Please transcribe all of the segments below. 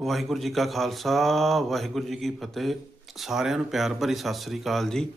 ਵਾਹਿਗੁਰੂ ਜੀ ਕਾ ਖਾਲਸਾ, ਵਾਹਿਗੁਰੂ ਜੀ ਕੀ ਫਤਿਹ। ਸਾਰਿਆਂ ਨੂੰ ਪਿਆਰ ਭਰੀ ਸਤਿ ਸ੍ਰੀ ਅਕਾਲ ਜੀ।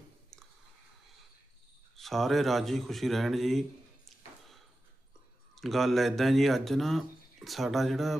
ਸਾਰੇ ਰਾਜੀ ਖੁਸ਼ੀ ਰਹਿਣ ਜੀ। ਗੱਲ ਐਦਾਂ ਜੀ, ਅੱਜ ਨਾ ਸਾਡਾ ਜਿਹੜਾ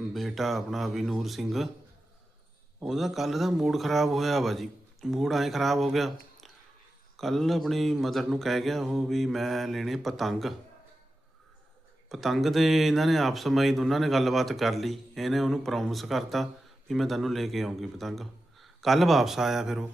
ਬੇਟਾ ਆਪਣਾ ਅਭਿਨੂਰ ਸਿੰਘ, ਉਹਦਾ ਕੱਲ ਦਾ ਮੂਡ ਖਰਾਬ ਹੋਇਆ ਵਾ ਜੀ। ਮੂਡ ਐਂ ਖਰਾਬ ਹੋ ਗਿਆ। ਕੱਲ ਆਪਣੀ ਮਦਰ ਨੂੰ ਕਹਿ ਗਿਆ ਉਹ ਵੀ ਮੈਂ ਲੈਣੇ ਪਤੰਗ। ਪਤੰਗ ਦੇ ਇਹਨਾਂ ਨੇ ਆਪਸ ਵਿੱਚ ਦੋਨਾਂ ਨੇ ਗੱਲਬਾਤ ਕਰ ਲਈ। ਇਹਨੇ ਉਹਨੂੰ ਪ੍ਰੋਮਿਸ ਕਰਤਾ ਵੀ ਮੈਂ ਤੈਨੂੰ ਲੈ ਕੇ ਆਉਂਗੀ ਪਤੰਗ। ਕੱਲ ਵਾਪਸ ਆਇਆ ਫਿਰ ਉਹ।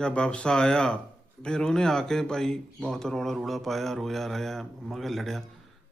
ਜਦ ਵਾਪਸ ਆਇਆ, ਫਿਰ ਉਹਨੇ ਆ ਕੇ ਭਾਈ ਬਹੁਤ ਰੌਲਾ ਰੂਲਾ ਪਾਇਆ, ਰੋਇਆ, ਰਾਇਆ ਮੰਗੇ ਲੜਿਆ।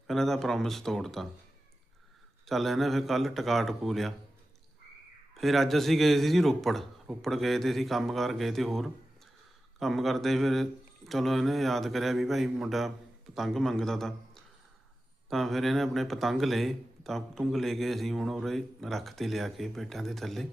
ਕਹਿੰਦਾ ਤਾਂ ਪ੍ਰੋਮਿਸ ਤੋੜਤਾ। ਚੱਲ ਇਹਨੇ ਫਿਰ ਕੱਲ ਟਕਾ ਟਕੂ ਲਿਆ। ਫਿਰ ਅੱਜ ਅਸੀਂ ਗਏ ਸੀ ਜੀ ਰੋਪੜ। ਰੋਪੜ ਗਏ ਤੇ ਅਸੀਂ ਕੰਮਕਾਰ ਗਏ ਤੇ ਹੋਰ। ਕੰਮ ਕਰਦੇ ਫਿਰ ਚਲੋ ਇਹਨੇ ਯਾਦ ਕਰਿਆ ਵੀ ਭਾਈ ਮੁੰਡਾ ਪਤੰਗ ਮੰਗਦਾ ਤਾਂ। ਤਾਂ ਫਿਰ ਇਹਨੇ ਆਪਣੇ ਪਤੰਗ ਲਏ ਤਾਂ ਪਤੰਗ ਲੈ ਕੇ ਅਸੀਂ ਹੁਣ ਉਰੇ ਰੱਖ ਤੇ ਲਿਆ ਕੇ ਪੇਟਾਂ ਦੇ ਥੱਲੇ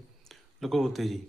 ਲੁਕੋਤੇ ਜੀ।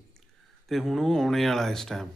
ਤੇ ਹੁਣ ਉਹ ਆਉਣੇ ਵਾਲਾ ਇਸ ਟਾਈਮ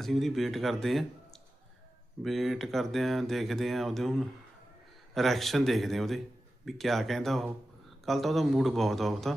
ਅਸੀਂ ਉਹਦੀ ਵੇਟ ਕਰਦੇ ਆਂ ਵੇਟ ਕਰਦੇ ਆਂ ਦੇਖਦੇ ਆਂ ਉਹਦੇ ਹੁਣ ਰਿਐਕਸ਼ਨ ਦੇਖਦੇ ਆਂ ਉਹਦੇ ਵੀ ਕਿਆ ਕਹਿੰਦਾ ਉਹ। ਕੱਲ ਤਾਂ ਉਹਦਾ ਮੂਡ ਬਹੁਤ ਆਫ ਤਾਂ।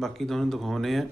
ਬਾਕੀ ਤੁਹਾਨੂੰ ਦਿਖਾਉਨੇ ਆ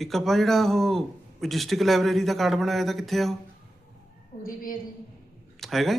ਇੱਕ ਆਪਾਂ ਜਿਹੜਾ ਉਹ ਡਿਸਟ੍ਰਿਕਟ ਲਾਇਬ੍ਰੇਰੀ ਦਾ ਕਾਰਡ ਬਣਾਇਆ ਤਾਂ ਕਿੱਥੇ ਆ ਉਹ? ਉਹਦੀ ਵੇਰ ਹੈਗਾ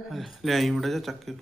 ਏ ਲਿਆਈ ਮੁੰਡਾ ਜਾ ਚੱਕ ਕੇ।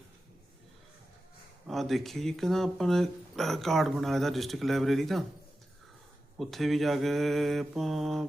ਆ ਦੇਖੀ ਜੀ, ਇੱਕ ਨਾ ਆਪਾਂ ਨੇ ਕਾਰਡ ਬਣਾਇਆ ਦਾ ਡਿਸਟ੍ਰਿਕਟ ਲਾਇਬ੍ਰੇਰੀ ਦਾ। ਉੱਥੇ ਵੀ ਜਾ ਕੇ ਆਪਾਂ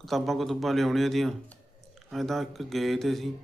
ਕਿਤਾਬਾਂ ਕਤੂਬਾਂ ਲਿਆਉਣੀਆਂ ਦੀਆਂ ਐਦਾਂ ਇੱਕ ਗਏ ਤੇ ਸੀ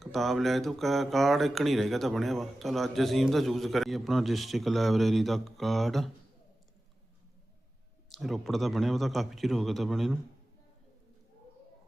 ਕਿਤਾਬ ਲਿਆਏ ਤਾਂ, ਕਾ- ਕਾਰਡ ਇੱਕ ਨਹੀਂ ਰਹਿ ਗਿਆ ਤਾਂ ਬਣਿਆ ਵਾ। ਚਲ ਅੱਜ ਅਸੀਂ ਉਹਦਾ ਯੂਜ਼ ਕਰੀਏ ਆਪਣਾ ਡਿਸਟ੍ਰਿਕਟ ਲਾਇਬ੍ਰੇਰੀ ਦਾ ਕਾਰਡ। ਰੋਪੜ ਦਾ ਬਣਿਆ ਉਹ ਤਾਂ ਕਾਫੀ ਚਿਰ ਹੋ ਗਿਆ ਤਾਂ ਬਣੇ ਨੂੰ।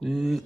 ਤੇ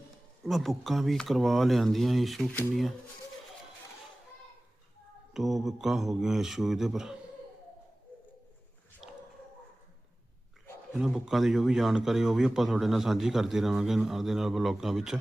ਮੈਂ ਬੁੱਕਾਂ ਵੀ ਕਰਵਾ ਲਿਆਂਦੀਆਂ ਇਸ਼ੂ ਕਿੰਨੀਆਂ? ਦੋ ਬੁੱਕਾਂ ਹੋ ਗਈਆਂ ਇਸ਼ੂ ਇਹਦੇ ਪਰ। ਇਹਨਾਂ ਬੁੱਕਾਂ ਦੀ ਜੋ ਵੀ ਜਾਣਕਾਰੀ, ਉਹ ਵੀ ਆਪਾਂ ਤੁਹਾਡੇ ਨਾਲ ਸਾਂਝੀ ਕਰਦੇ ਰਵਾਂਗੇ ਨਾਲ ਨਾਲ ਬਲੌਗਾਂ ਵਿੱਚ।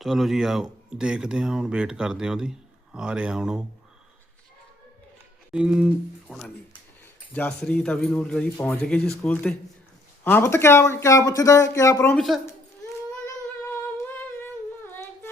ਚਲੋ ਜੀ, ਆਓ ਦੇਖਦੇ ਹਾਂ, ਹੁਣ ਵੇਟ ਕਰਦੇ ਹਾਂ ਉਹਦੀ। ਆ ਰਿਹਾ ਹੁਣ ਉਹ। ਹੋਣਾ ਨਹੀਂ। ਜਸਰੀਤ ਅਭਿਨੂਰ ਜੀ ਪਹੁੰਚ ਗਏ ਜੀ ਸਕੂਲ ਤੇ। ਹਾਂ ਪੁੱਤ, ਕਿਆ ਕਿਆ ਪੁੱਛਦਾ ਕਿਆ ਪ੍ਰੋਮਿਸ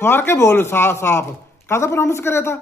ਫਾਰ ਕੇ ਬੋਲ ਸਾਫ਼ ਸਾਫ਼। ਕਾਹਦਾ ਪ੍ਰੋਮਿਸ ਕਰਿਆ ਤਾ?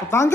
ਪਤੰਗ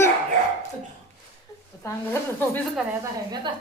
ਪਤੰਗ ਦਾ ਪ੍ਰੋਮਿਸ ਕਰਿਆ ਤਾਂ ਹੈਗਾ ਤਾਂ।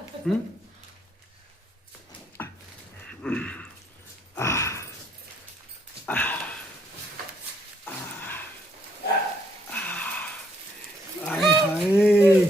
ਆਏ ਹਾਏ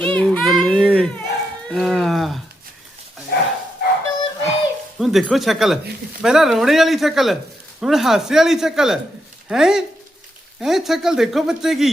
ਬੱਲੇ ਬੱਲੇ। ਆ। ਹੁਣ ਦੇਖੋ ਸ਼ਕਲ। ਪਹਿਲਾਂ ਰੋਣੇ ਵਾਲੀ ਸ਼ਕਲ। ਹੁਣ ਹਾਸੇ ਵਾਲੀ ਸ਼ਕਲ ਹੈ। ਹੈ? ਸ਼ਕਲ ਦੇਖੋ ਬੱਚੇ ਕੀ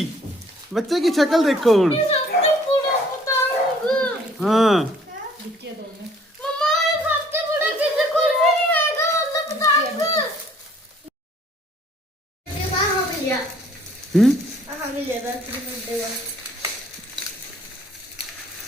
ਬੱਚੇ ਕੀ ਸ਼ਕਲ ਦੇਖੋ ਹੁਣ। ਹਾਂ। ਹੂੰ?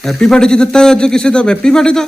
ਹੈਪੀ ਬਰਥਡੇ ਜੀ ਦਿੱਤਾ ਅੱਜ ਕਿਸੇ ਦਾ? ਹੈਪੀ ਬਰਥਡੇ ਦਾ?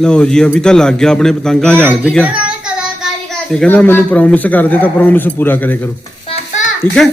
ਲਓ ਜੀ ਅਭੀ ਤਾਂ ਲੱਗ ਗਿਆ ਆਪਣੇ ਪਤੰਗਾਂ ਜਲ ਤੇ ਗਿਆ। ਕਲਾਕਾਰੀ ਕਹਿੰਦਾ ਮੈਨੂੰ ਪ੍ਰੋਮਿਸ ਕਰ ਤਾਂ ਪ੍ਰੋਮਿਸ ਪੂਰਾ ਕਰੇ। ਕਰੋ ਠੀਕ ਹੈ?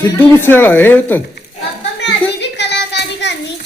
ਸਿੱਧੂ ਮੂਸੇ ਵਾਲਾ ਇਹ ਤਾਂ ਪਾਪਾ ਮੈਂ ਅੱਜ ਦੀ ਕਲਾਕਾਰੀ ਕਰਨੀ।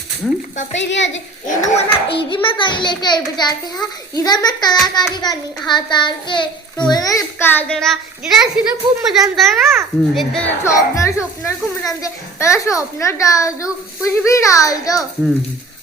ਪਾਪਾ ਜੀ ਅੱਜ ਇਹਨੂੰ ਨਾ ਇਹਦੀ ਮੈਂ ਤਾਂ ਲੈ ਕੇ ਆਈ ਬਚਾ ਕੇ ਹਾਂ। ਇਹਦਾ ਮੈਂ ਕਲਾਕਾਰੀ ਕਰਨੀ। ਹੱਥ ਆਰ ਕੇ ਸੋਹਣੇ ਲਿਪਕਾ ਦੇਣਾ ਜਿਹੜਾ ਅਸੀਂ ਤਾਂ ਘੁੰਮ ਜਾਂਦਾ ਨਾ। ਜਿੱਦਾਂ ਸ਼ੌਪਨਰ ਸ਼ੌਪਨਰ ਘੁੰਮ ਜਾਂਦੇ। ਪਹਿਲਾਂ ਸ਼ੌਪਨਰ ਡਾਲ ਦੋ ਕੁਝ ਵੀ ਡਾਲ ਦੋ।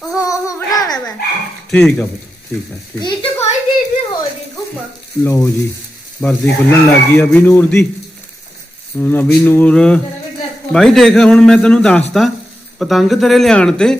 ਉਹ ਉਹ ਬਣਾਉਣਾ ਮੈਂ। ਠੀਕ ਆ ਪੁੱਤ ਠੀਕ ਆ ਠੀਕ ਇਹ ਚ ਕੋਈ ਚੀਜ਼ ਨਹੀਂ ਹੋ ਰਹੀ ਘੁੰਮ। ਲਓ ਜੀ ਵਰਦੀ ਖੁੱਲਣ ਲੱਗ ਗਈ ਅਭੀ ਨੂਰ ਦੀ। ਹੁਣ ਅਭੀ ਨੂਰ ਬਾਈ ਦੇਖ ਹੁਣ ਮੈਂ ਤੈਨੂੰ ਦੱਸਤਾ ਪਤੰਗ ਤੇਰੇ ਲਿਆਣ ਤੇ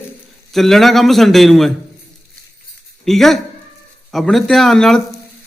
ਚੱਲਣਾ ਕੰਮ ਸੰਡੇ ਨੂੰ ਹੈ ਠੀਕ ਹੈ ਆਪਣੇ ਧਿਆਨ ਨਾਲ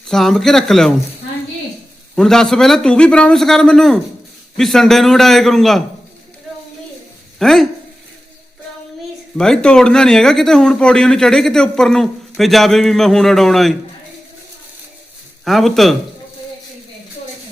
ਸਾਂਭ ਕੇ ਰੱਖ ਲਿਆ ਹੁਣ। ਹਾਂਜੀ। ਹੁਣ ਦੱਸ ਪਹਿਲਾਂ ਤੂੰ ਵੀ ਪ੍ਰੋਮਿਸ ਕਰ ਮੈਨੂੰ ਵੀ ਸੰਡੇ ਨੂੰ ਉਡਾਇਆ ਕਰੂੰਗਾ। ਹੈ? ਬਾਈ ਤੋੜਨਾ ਨਹੀਂ ਹੈਗਾ ਕਿਤੇ ਹੁਣ ਪੌੜੀਆਂ ਨੂੰ ਚੜੇ ਕਿਤੇ ਉੱਪਰ ਨੂੰ ਫੇ ਜਾਵੇ ਵੀ ਮੈਂ ਹੁਣ ਉਡਾਉਣਾ ਏ ਹਾਂ ਪੁੱਤ।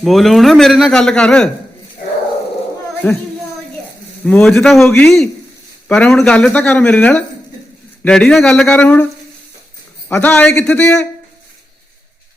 ਬੋਲ ਹੁਣ ਮੇਰੇ ਨਾਲ ਗੱਲ ਕਰ। ਮੋਜੀ ਤਾਂ ਹੋ ਗਈ ਪਰ ਹੁਣ ਗੱਲ ਤਾਂ ਕਰ ਮੇਰੇ ਨਾਲ। ਡੈਡੀ ਨਾਲ ਗੱਲ ਕਰ ਹੁਣ। ਆ ਤਾਂ ਆਏ ਕਿੱਥੇ ਤੇ ਐ?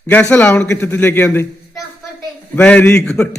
ਗੈਸ ਲਾ ਹੁਣ ਕਿੱਥੇ ਤੇ ਲੈ ਕੇ ਆਂਦੇ। ਵੈਰੀ ਗੁੱਡ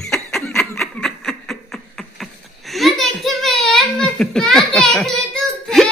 ਮੈਂ ਦੇਖੀ ਮੈਂ ਮੈਂ ਦੇਖ ਲਈ ਤੂੰ ਉੱਥੇ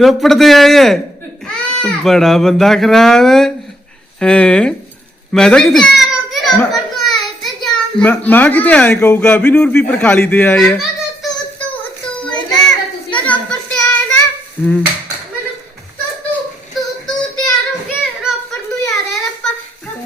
ਰੋਪੜ ਤੇ ਆਏ ਐ? ਬੜਾ ਬੰਦਾ ਖਰਾਬ ਹੈ ਹੈ? ਮੈਂ ਤਾਂ ਕਿਤੇ ਮੈਂ ਮਾਂ ਕਿਤੇ ਆਏ ਕਹੂਗਾ ਵੀ ਨੂਰ ਵੀ ਪਰਖਾਲੀ ਤੇ ਆਏ ਆ ਪਾਪਾ ਤੂੰ ਤੂੰ ਤੂੰ ਉਹ ਨਾ ਕਹਿੰਦਾ ਤੁਸੀਂ ਮੈਂ ਰੋਪੜ ਤੇ ਆਇਆ ਨਾ। ਹੂੰ। ਮੈਨੂੰ ਤੂੰ ਤੂੰ ਤੂੰ ਤੂੰ ਤਿਆਰ ਹੋ ਕੇ ਰੋਪੜ ਨੂੰ ਆ ਰਿਹਾ ਰੱਪਾ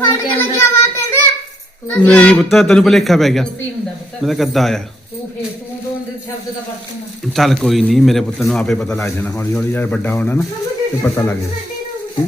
ਫੜ ਕੇ ਲੱਗਿਆ ਵਾ ਤੇ ਨਹੀਂ ਪੁੱਤ ਤੈਨੂੰ ਭੁਲੇਖਾ ਪੈ ਗਿਆ। ਤੁਸੀਂ ਹੁੰਦਾ ਪਤਾ। ਮੈਂ ਤਾਂ ਕੱਦਾ ਆਇਆ। ਤੂੰ ਫੇਰ ਸ਼ਬਦ ਦਾ ਵਰਤਣਾ ਚੱਲ ਕੋਈ ਨਹੀਂ ਮੇਰੇ ਪੁੱਤ ਨੂੰ ਆਪੇ ਪਤਾ ਲੱਗ ਜਾਣਾ ਹੌਲੀ ਹੌਲੀ ਯਾਰ ਵੱਡਾ ਹੋਣਾ ਨਾ ਤੇ ਪਤਾ ਲੱਗ ਜਾਣਾ।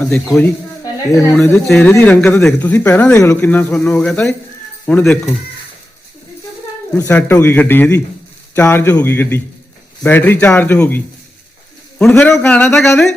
ਆ ਦੇਖੋ ਜੀ ਇਹ ਹੁਣ ਇਹਦੇ ਚਿਹਰੇ ਦੀ ਰੰਗਤ ਦੇਖ ਤੁਸੀਂ ਪਹਿਲਾਂ ਦੇਖ ਲਓ ਕਿੰਨਾ ਸੁੰਨ ਹੋ ਗਿਆ ਤਾਂ ਇਹ। ਹੁਣ ਦੇਖੋ ਹੁਣ ਸੈੱਟ ਹੋ ਗਈ ਗੱਡੀ ਇਹਦੀ ਚਾਰਜ ਹੋ ਗਈ ਗੱਡੀ ਬੈਟਰੀ ਚਾਰਜ ਹੋ ਗਈ। ਹੁਣ ਫਿਰ ਉਹ ਗਾਣਾ ਤਾਂ ਗਾ ਦੇ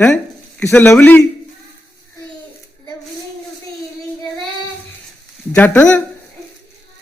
ਹੈ? ਕਿਸੇ ਲਵਲੀ? ਜੱਟ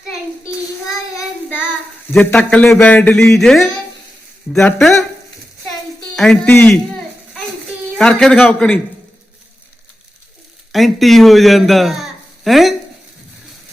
ਸੈਂਟੀ ਹੋ ਜਾਂਦਾ ਜੇ ਤੱਕ ਲੈ ਬੈਠ ਲਈ ਜੇ ਜੱਟ ਐਂਟੀ ਕਰਕੇ ਦਿਖਾਓ ਕਣੀ। ਐਂਟੀ ਹੋ ਜਾਂਦਾ। ਹੈ।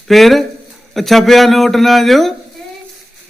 ਫਿਰ ਅੱਛਾ ਪਿਆ ਨੋਟ ਨਾ ਜੋ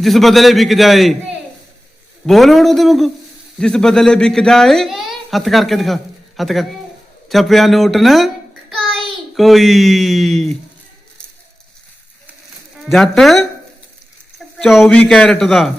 ਜਿਸ ਬਦਲੇ ਵਿਕ ਜਾਏ। ਬੋਲ ਹੁਣ ਉਹਦੇ ਵਾਂਗੂ। ਜਿਸ ਬਦਲੇ ਵਿਕ ਜਾਏ ਹੱਥ ਕਰਕੇ ਦਿਖਾ ਹੱਥ ਕਰ। ਛਪਿਆ ਨੋਟ ਨਾ। ਕੋਈ। ਕੋਈ। ਜੱਟ 24 ਕੈਰਟ ਦਾ।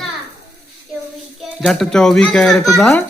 ਜੱਟ 24 ਕੈਰਟ ਦਾ।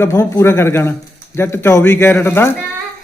ਗੱਫੋਂ ਪੂਰਾ ਕਰ ਗਾਣਾ। ਜੱਟ 24 ਕੈਰਟ ਦਾ।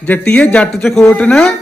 ਜੱਟੀਏ ਜੱਟ ਚ ਖੋਟ ਨਾ।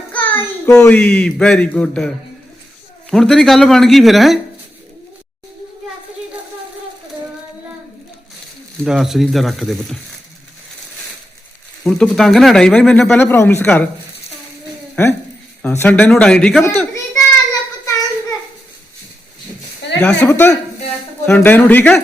ਕੋਈ। ਵੈਰੀ ਗੁੱਡ ਹੁਣ ਤੇਰੀ ਗੱਲ ਬਣ ਗਈ ਫਿਰ ਹੈ? ਦਾਸਰੀ ਦਾ ਰੱਖ ਦੇ ਪੁੱਤ। ਹੁਣ ਤੂੰ ਪਤੰਗ ਨਾ ਉਡਾਈ ਬਾਈ ਮੈਨੂੰ ਪਹਿਲਾਂ ਪ੍ਰੋਮਿਸ ਕਰ। ਹੈ? ਹਾਂ ਸੰਡੇ ਨੂੰ ਉਡਾਈ ਠੀਕ ਆ ਪੁੱਤ ਜਾਸਰੀ ਦਾ ਆਲਾ ਪਤੰਗ ਜੱਸ ਪੁੱਤ ਸੰਡੇ ਨੂੰ ਠੀਕ ਹੈ?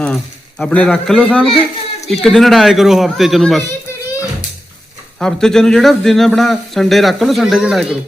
ਹਾਂ, ਆਪਣੇ ਰੱਖ ਲਓ ਸਾਂਭ ਕੇ। ਇੱਕ ਦਿਨ ਉਡਾਏ ਕਰੋ ਹਫ਼ਤੇ ਚ ਨੂੰ ਬਸ। ਹਫ਼ਤੇ ਚ ਨੂੰ ਜਿਹੜਾ ਦਿਨ ਆਪਣਾ ਸੰਡੇ ਰੱਖ ਲਓ ਸੰਡੇ ਚ ਉਡਾਏ ਕਰੋ।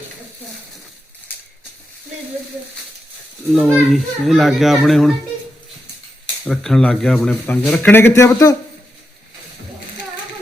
ਲਓ ਜੀ, ਇਹ ਲੱਗ ਗਿਆ ਆਪਣੇ ਹੁਣ। ਰੱਖਣ ਲੱਗ ਗਿਆ ਆਪਣੇ ਪਤੰਗ। ਰੱਖਣੇ ਕਿੱਥੇ ਆ ਪੁੱਤ?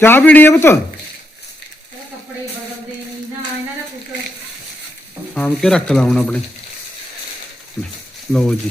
ਚਾਹ ਪੀਣੀ ਆ ਪੁੱਤ? ਕੱਪੜੇ ਬਦਲਦੇ ਨਹੀਂ ਨਾ ਇਹਨਾਂ ਦਾ ਕੁਝ ਸਾਂਭ ਕੇ ਰੱਖ ਲਾ ਹੁਣ ਆਪਣੇ। ਲਓ ਜੀ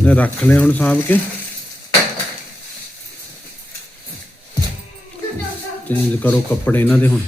ਇਹ ਰੱਖ ਲਿਆ ਹੁਣ ਸਾਂਭ ਕੇ। ਚੇਂਜ ਕਰੋ ਕੱਪੜੇ ਇਹਨਾਂ ਦੇ ਹੁਣ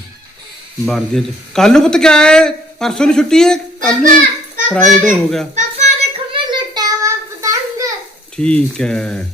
ਵਰਦੇ ਚ। ਕੱਲ ਨੂੰ ਪੁੱਤ ਕਿਆ ਹੈ? ਪਰਸੋਂ ਨੂੰ ਛੁੱਟੀ ਹੈ? ਕੱਲ ਨੂੰ ਫਰਾਈਡੇ ਹੋ ਗਿਆ। ਪਾਪਾ ਦੇਖੋ ਮੈਂ ਲੁੱਟਿਆ ਵਾ ਪਤੰਗ। ਠੀਕ ਹੈ।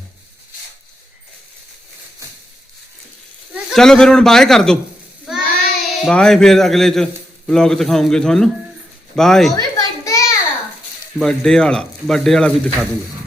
ਚਲੋ ਫਿਰ ਹੁਣ ਬਾਏ ਕਰ ਦੋ। ਬਾਏ। ਬਾਏ ਫਿਰ ਅਗਲੇ ਚ ਵਲੌਗ ਦਿਖਾਉਂਗੇ ਤੁਹਾਨੂੰ। ਬਾਏ। ਬਰਥਡੇ ਵਾਲਾ ਬਰਥਡੇ ਵਾਲਾ ਵੀ ਦਿਖਾ ਦੂੰਗਾ।